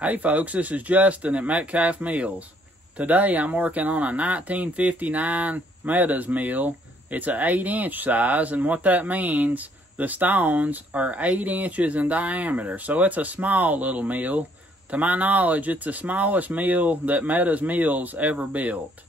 Hey folks, this is Justin at Metcalf Mills. Today I'm working on a 1959 Meadows mill. It's an 8 inch size and what that means, the stones are 8 inches in diameter. So it's a small little mill. To my knowledge, it's the smallest mill that Meadows Mills ever built.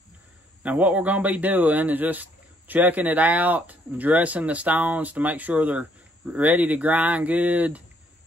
Now what we're going to be doing is just checking it out and dressing the stones to make sure they're ready to grind good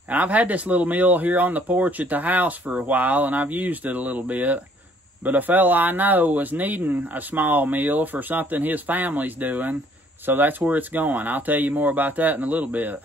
and I've had this little mill here on the porch at the house for a while, and I've used it a little bit. But a fellow I know was needing a small mill for something his family's doing, so that's where it's going. I'll tell you more about that in a little bit.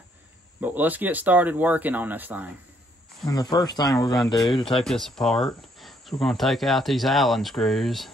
But let's get started working on this thing. And the first thing we're going to do to take this apart is we're going to take out these Allen screws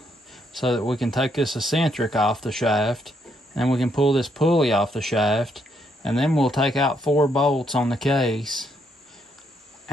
so that we can take this eccentric off the shaft and we can pull this pulley off the shaft and then we'll take out four bolts on the case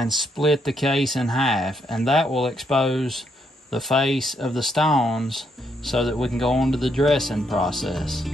and split the case in half and that will expose the face of the stones so that we can go on to the dressing process.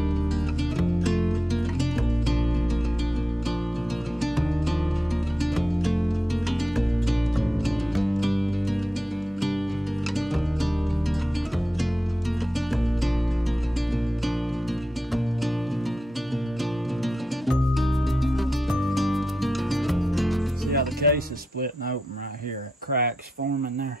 Case is splitting open right here. Cracks forming there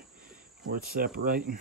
where it's separating.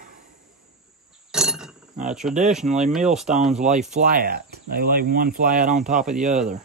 Uh, traditionally, millstones lay flat. They lay one flat on top of the other.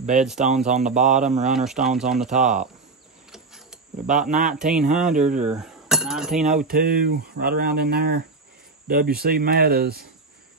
Bedstones on the bottom, runner stones on the top. But about 1900 or 1902, right around in there, W.C. Meadows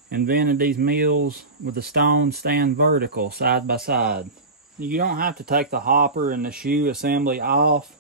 invented these mills with the stones stand vertical, side by side. You don't have to take the hopper and the shoe assembly off,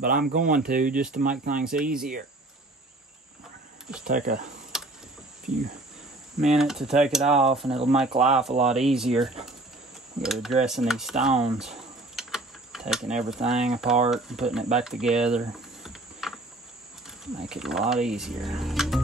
but I'm going to just to make things easier. Just take a few minutes to take it off and it'll make life a lot easier. Go dressing these stones, taking everything apart and putting it back together. Make it a lot easier.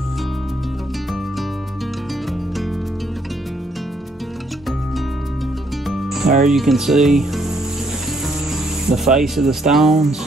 There you can see the face of the stones.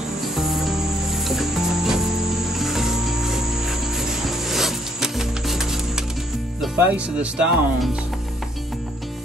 The face of the stones,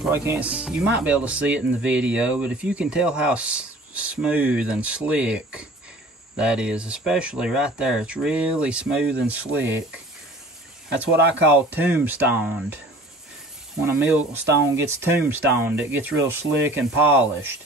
probably can't, you might be able to see it in the video, but if you can tell how smooth and slick that is, especially right there, it's really smooth and slick. That's what I call tombstoned when a millstone gets tombstoned, it gets real slick and polished.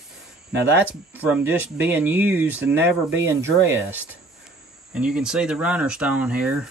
Now that's from just being used and never being dressed. And you can see the runner stone here.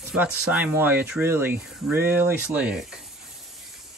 It's about the same way. It's really, really slick.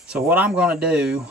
So what I'm going to do,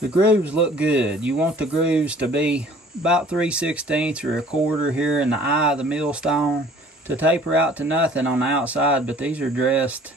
the grooves look good. You want the grooves to be about 3 16ths or a quarter here in the eye of the millstone to taper out to nothing on the outside, but these are dressed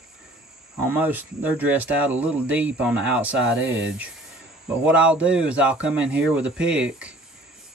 almost they're dressed out a little deep on the outside edge. But what I'll do is I'll come in here with a pick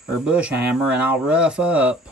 or bush hammer and I'll rough up.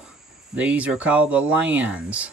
These are called the lands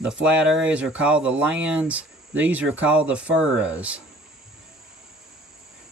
the flat areas are called the lands these are called the furrows.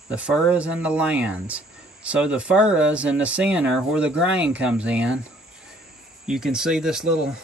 The furrows and the lands so the furrows in the center where the grain comes in you can see this little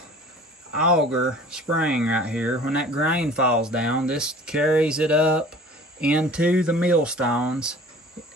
auger spring right here, when that grain falls down, this carries it up into the millstones.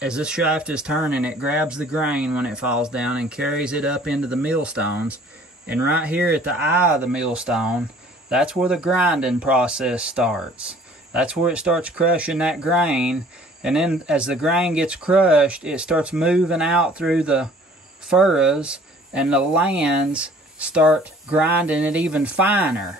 As this shaft is turning, it grabs the grain when it falls down and carries it up into the millstones. And right here at the eye of the millstone, that's where the grinding process starts. That's where it starts crushing that grain. And then as the grain gets crushed, it starts moving out through the furrows and the lands start grinding it even finer.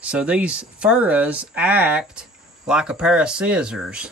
So these furrows act like a pair of scissors.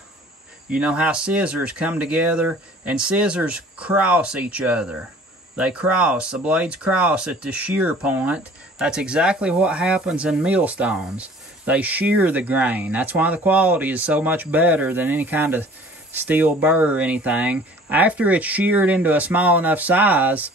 You know how scissors come together and scissors cross each other. They cross, the blades cross at the shear point. That's exactly what happens in millstones. They shear the grain. That's why the quality is so much better than any kind of steel burr or anything. After it's sheared into a small enough size,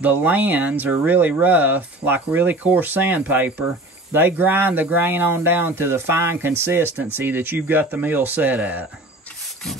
the lands are really rough, like really coarse sandpaper. They grind the grain on down to the fine consistency that you've got the meal set at.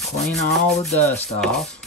clean all the dust off.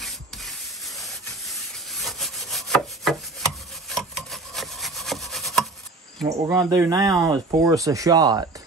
What we're going to do now is pour us a shot,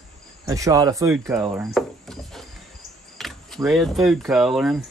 a shot of food coloring. Red food coloring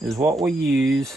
is what we use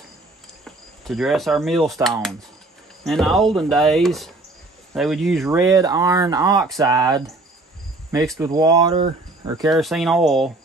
to dress our millstones. In the olden days, they would use red iron oxide mixed with water or kerosene oil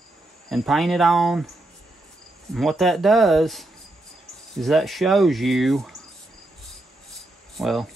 and paint it on. And what that does is that shows you, well,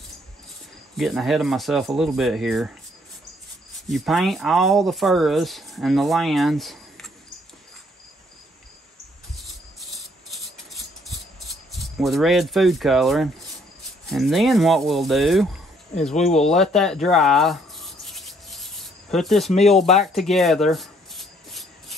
getting ahead of myself a little bit here. You paint all the furrows and the lands with red food coloring. And then what we'll do is we will let that dry, put this meal back together,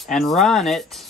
and run it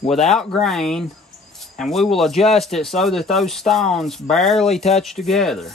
without grain, and we will adjust it so that those stones barely touch together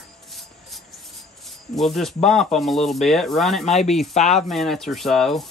we'll just bump them a little bit, run it maybe five minutes or so,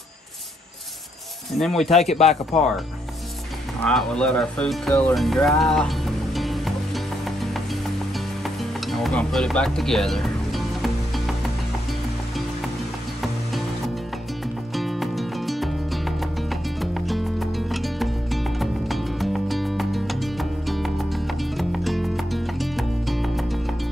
and then we take it back apart. All right, we'll let our food coloring dry, we're gonna put it back together.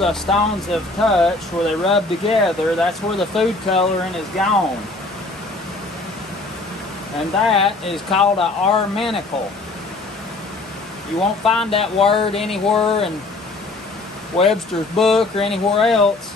The stones have touched, where they rub together, that's where the food coloring is gone. And that is called a armenicle. You won't find that word anywhere in Webster's book or anywhere else.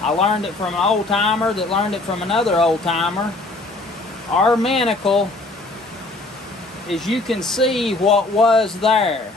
I learned it from an old timer that learned it from another old timer. Armenicle is you can see what was there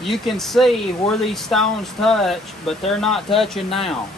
you can see where these stones touch, but they're not touching now.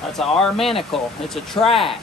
That's an armenicle. It's a track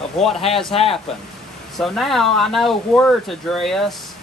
of what has happened. So now I know where to dress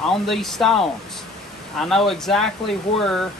on these stones. I know exactly where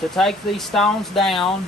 to take these stones down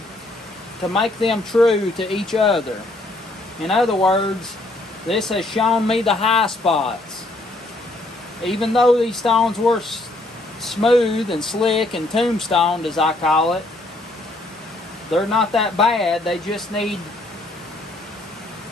to make them true to each other. In other words, this has shown me the high spots. Even though these stones were smooth and slick and tombstoned, as I call it. They're not that bad. They just need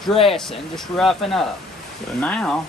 dressing, just roughing up. So now,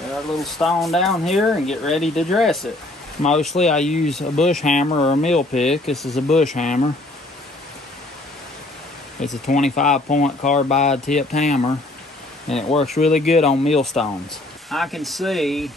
get our little stone down here and get ready to dress it. Mostly I use a bush hammer or a mill pick. This is a bush hammer. It's a 25 point carbide tipped hammer and it works really good on millstones. I can see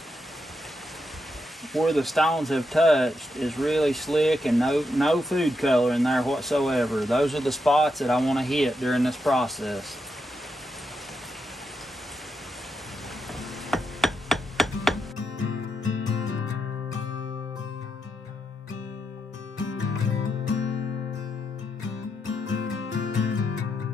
where the stones have touched is really slick and no, no food color in there whatsoever. Those are the spots that I want to hit during this process.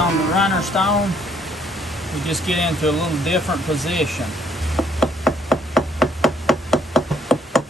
On the runner stone. We just get into a little different position.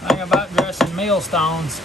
Thing about dressing millstones,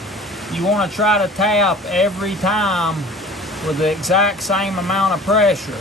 you want to try to tap every time with the exact same amount of pressure.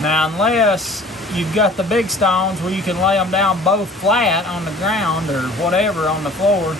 Now, unless you've got the big stones where you can lay them down both flat on the ground or whatever on the floor,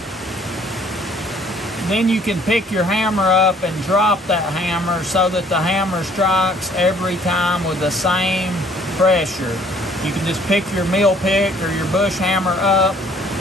then you can pick your hammer up and drop that hammer so that the hammer strikes every time with the same pressure. You can just pick your mill pick or your bush hammer up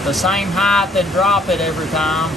the same height and drop it every time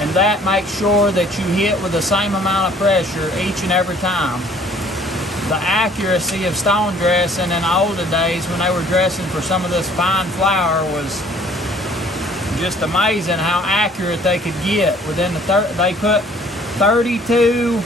and that makes sure that you hit with the same amount of pressure each and every time. The accuracy of stone dressing in the olden days when they were dressing for some of this fine flour was just amazing how accurate they could get. Within the thir they put 32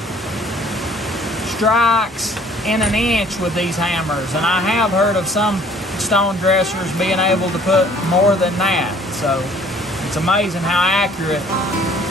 strikes in an inch with these hammers, and I have heard of some stone dressers being able to put more than that. So it's amazing how accurate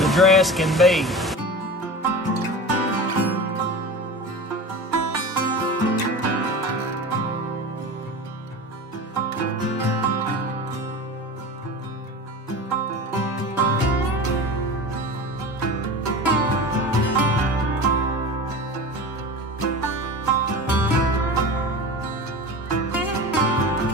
the dress can be.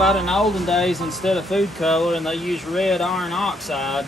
About in olden days, instead of food color and they used red iron oxide,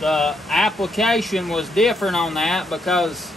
the application was different on that because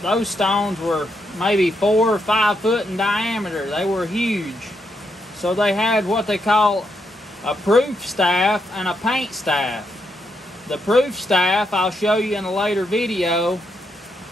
those stones were maybe four or five foot in diameter. They were huge. So they had what they call a proof staff and a paint staff. The proof staff, I'll show you in a later video,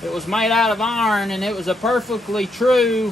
it was made out of iron and it was a perfectly true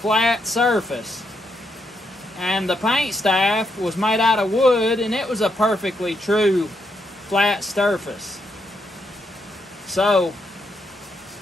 flat surface. And the paint staff was made out of wood and it was a perfectly true flat surface. So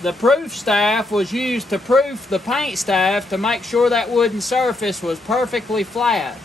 the proof staff was used to proof the paint staff to make sure that wooden surface was perfectly flat.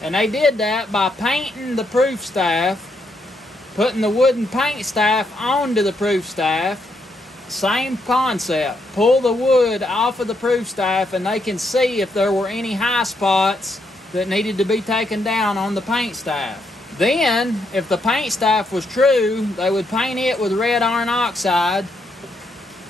And they did that by painting the proof staff, putting the wooden paint staff onto the proof staff, same concept. Pull the wood off of the proof staff and they can see if there were any high spots that needed to be taken down on the paint staff. Then, if the paint staff was true, they would paint it with red iron oxide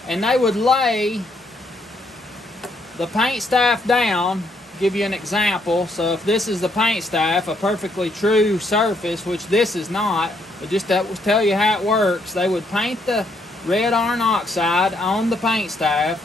and they would lay the paint staff down. Give you an example. So if this is the paint staff, a perfectly true surface, which this is not, but just will tell you how it works, they would paint the red iron oxide on the paint staff,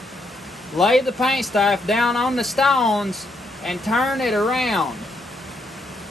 lay the paint staff down on the stones, and turn it around.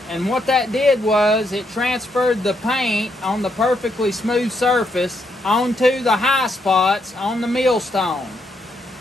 And what that did was it transferred the paint on the perfectly smooth surface onto the high spots on the millstone.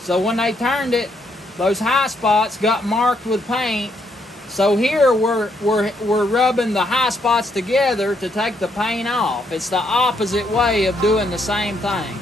So when they turned it, those high spots got marked with paint so here we're, we're, we're rubbing the high spots together to take the paint off. It's the opposite way of doing the same thing.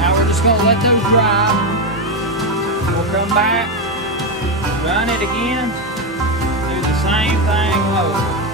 Now we're just to let those dry. We'll come back, run it again, do the same thing over.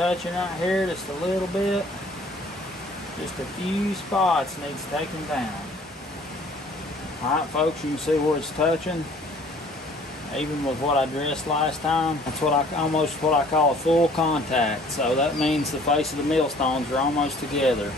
Touching right here just a little bit. Just a few spots needs taken down. Alright folks, you can see where it's touching. Even with what I dressed last time, that's what I almost what I call a full contact. So that means the face of the millstones are almost together.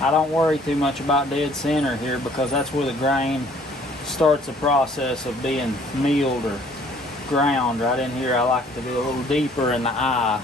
I don't worry too much about dead center here because that's where the grain starts the process of being milled or ground right in here. I like to be a little deeper in the eye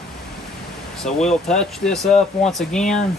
so we'll touch this up once again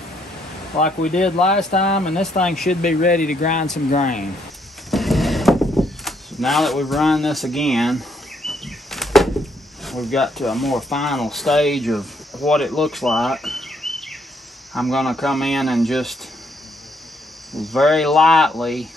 like we did last time and this thing should be ready to grind some grain. So now that we've run this again, we've got to a more final stage of what it looks like. I'm going to come in and just very lightly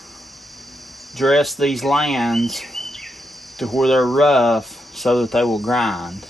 dress these lands to where they're rough so that they will grind.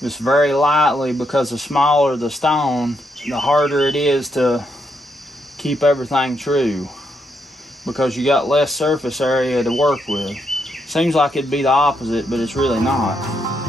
Just very lightly because the smaller the stone, the harder it is to keep everything true because you got less surface area to work with. Seems like it'd be the opposite, but it's really not.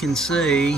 Can see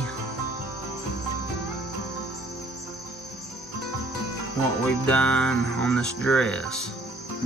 what we've done on this dress.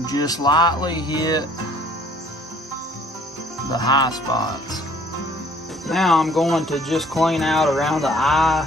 Just lightly hit the high spots. Now I'm going to just clean out around the eye.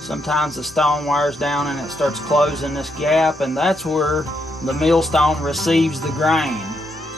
Sometimes the stone wears down and it starts closing this gap and that's where the millstone receives the grain.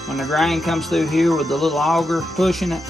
When the grain comes through here with the little auger pushing it,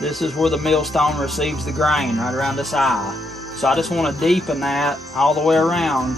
this is where the millstone receives the grain, right around this eye. So I just want to deepen that all the way around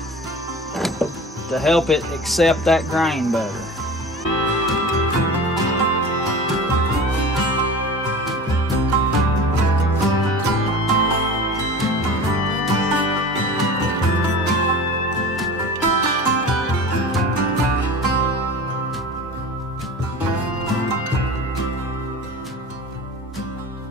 to help it accept that grain better.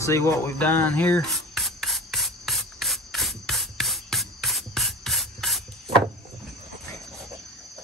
See what we've done here.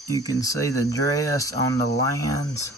You can see the dress on the lands.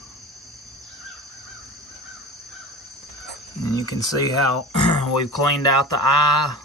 And you can see how we've cleaned out the eye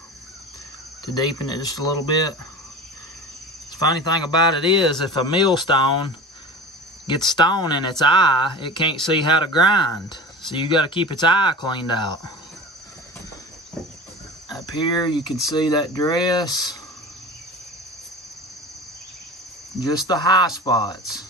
to deepen it just a little bit. The funny thing about it is if a millstone gets stone in its eye, it can't see how to grind. So you got to keep its eye cleaned out. Here you can see that dress. Just the high spots.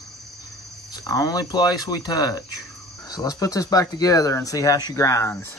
It's the only place we touch. So let's put this back together and see how she grinds.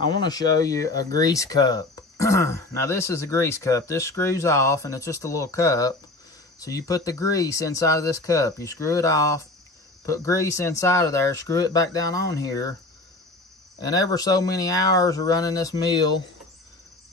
I want to show you a grease cup. now this is a grease cup. This screws off and it's just a little cup. So you put the grease inside of this cup. You screw it off, put grease inside of there, screw it back down on here, and ever so many hours of running this mill,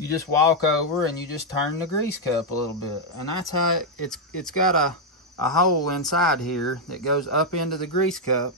you just walk over and you just turn the grease cup a little bit. And that's how it, it's it's got a, a hole inside here that goes up into the grease cup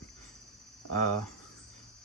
uh,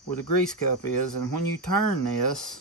where the grease cup is. And when you turn this,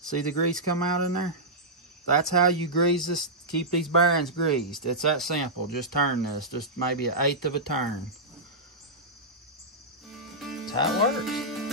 see the grease come out in there? That's how you grease this, keep these bearings greased. It's that simple. Just turn this, just maybe an eighth of a turn. That's how it works.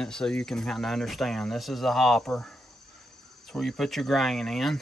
It so you can kind of understand. This is the hopper. It's where you put your grain in.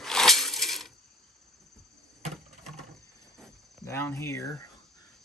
Down here,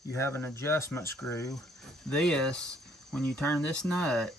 you have an adjustment screw. This, when you turn this nut,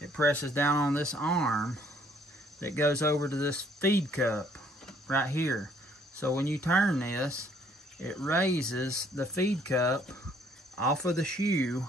it presses down on this arm that goes over to this feed cup right here. So when you turn this, it raises the feed cup off of the shoe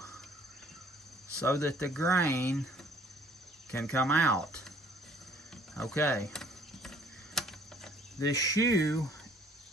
so that the grain can come out. Okay. This shoe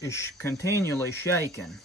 is continually shaking.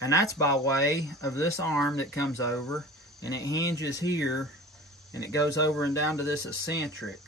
And that's by way of this arm that comes over and it hinges here and it goes over and down to this eccentric.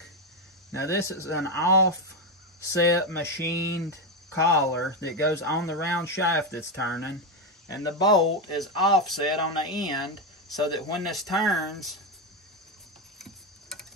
Now this is an offset machined collar that goes on the round shaft that's turning and the bolt is offset on the end so that when this turns,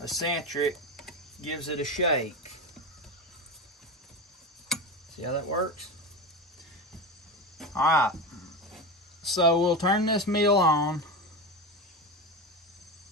eccentric gives it a shake. See how that works? Alright, So we'll turn this mill on,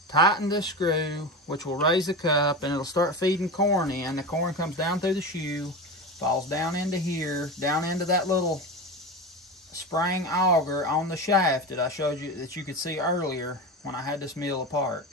tighten the screw, which will raise the cup, and it'll start feeding corn in. The corn comes down through the shoe, falls down into here, down into that little spring auger on the shaft that I showed you that you could see earlier when I had this mill apart.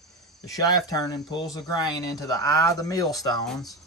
The shaft turning pulls the grain into the eye of the millstones.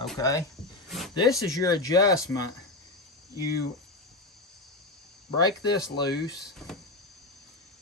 Okay. This is your adjustment. You break this loose.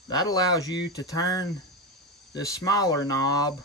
That allows you to turn this smaller knob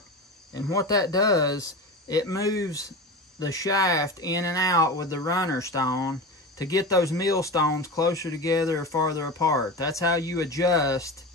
and what that does, it moves the shaft in and out with the runner stone to get those millstones closer together or farther apart. That's how you adjust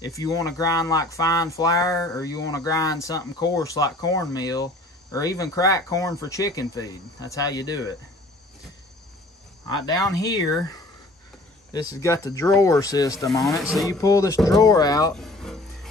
if you want to grind like fine flour or you want to grind something coarse like cornmeal or even crack corn for chicken feed. That's how you do it. Right, down here, this has got the drawer system on it. So you pull this drawer out,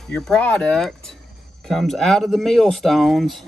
your product comes out of the millstones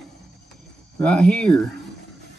right here.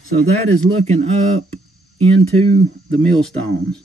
So that is looking up into the millstones.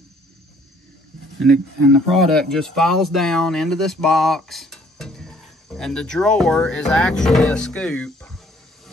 And the, and the product just falls down into this box. And the drawer is actually a scoop.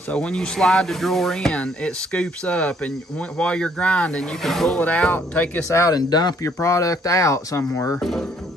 So when you slide the drawer in, it scoops up and while you're grinding, you can pull it out, take this out and dump your product out somewhere.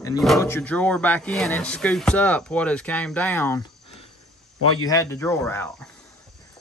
And you put your drawer back in, it scoops up what has came down while you had the drawer out.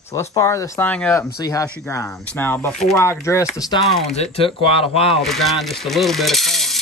So let's fire this thing up and see how she grinds. Now, before I dress the stones, it took quite a while to grind just a little bit of corn.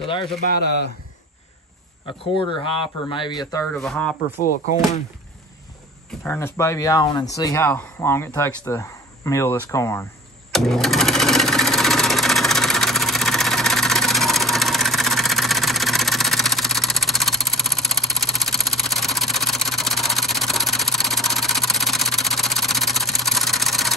So there's about a, a quarter hopper, maybe a third of a hopper full of corn. Turn this baby on and see how long it takes to mill this corn.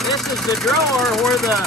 This is the drawer where the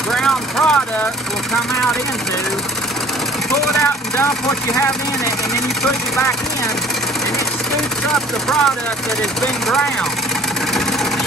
ground product will come out into. You pull it out and dump what you have in it, and then you put it back in, and it scoops up the product that has been ground.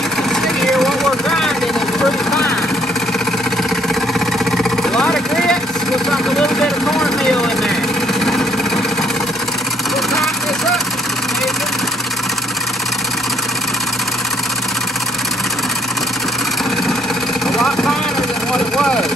You can see here what we're grinding is pretty fine. A lot of grits with some, a little bit of cornmeal in there. We'll tighten this up, Nathan. a lot finer than what it was.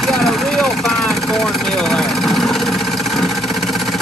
You got a real fine cornmeal there.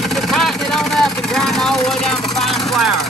You can tighten it on up and grind all the way down to fine flour.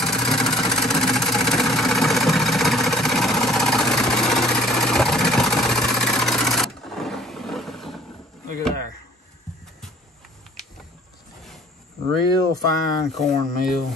Look at there. Fine cornmeal.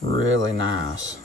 Really nice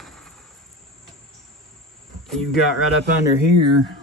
you've got right up under here,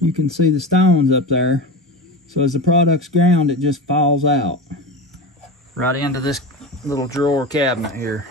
you can see the stones up there. So as the product's ground, it just falls out. Right into this little drawer cabinet here.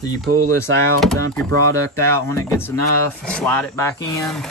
So you pull this out, dump your product out when it gets enough, slide it back in,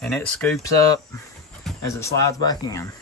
and it scoops up as it slides back in.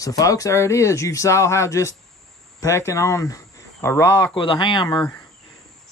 So folks, there it is. You saw how just pecking on a rock with a hammer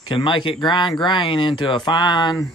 can make it grind grain into a fine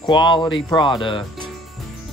quality product.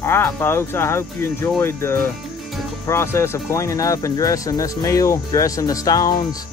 All right, folks, I hope you enjoyed the, the process of cleaning up and dressing this meal, dressing the stones.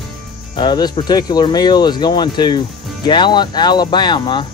Uh, this particular meal is going to Gallant, Alabama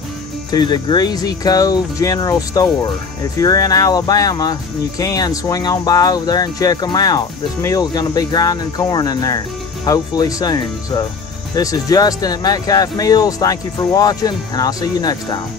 to the Greasy Cove General Store. If you're in Alabama, you can swing on by over there and check them out. This meal is going to be grinding corn in there, hopefully soon. So. This is Justin at Metcalf Mills. Thank you for watching, and I'll see you next time.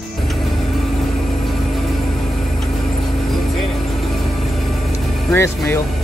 Grist mill.